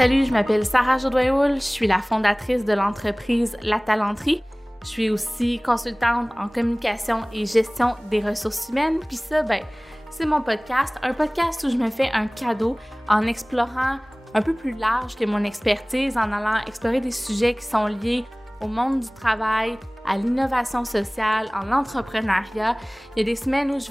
Salut, je m'appelle Sarah Jodoin-Houl, je suis la fondatrice de l'entreprise La Talenterie. Je suis aussi consultante en communication et gestion des ressources humaines. Puis ça, ben, c'est mon podcast, un podcast où je me fais un cadeau en explorant un peu plus large que mon expertise, en allant explorer des sujets qui sont liés au monde du travail, à l'innovation sociale, en entrepreneuriat. Il y a des semaines où je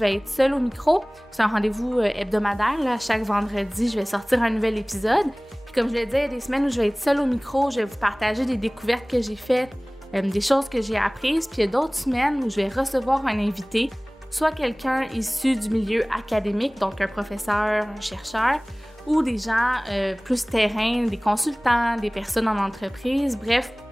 vais être seule au micro. C'est un rendez-vous euh, hebdomadaire. Chaque vendredi, je vais sortir un nouvel épisode. Puis comme je l'ai dit, il y a des semaines où je vais être seule au micro. Je vais vous partager des découvertes que j'ai faites, euh, des choses que j'ai apprises. Puis il y a d'autres semaines où je vais recevoir un invité, soit quelqu'un issu du milieu académique, donc un professeur, un chercheur, ou des gens euh, plus terrain, des consultants, des personnes en entreprise, bref,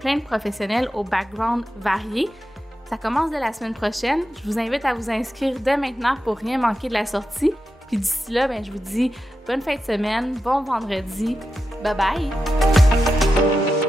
plein de professionnels au background varié. Ça commence dès la semaine prochaine. Je vous invite à vous inscrire dès maintenant pour rien manquer de la sortie. Puis d'ici là, ben, je vous dis bonne fin de semaine, bon vendredi. Bye bye!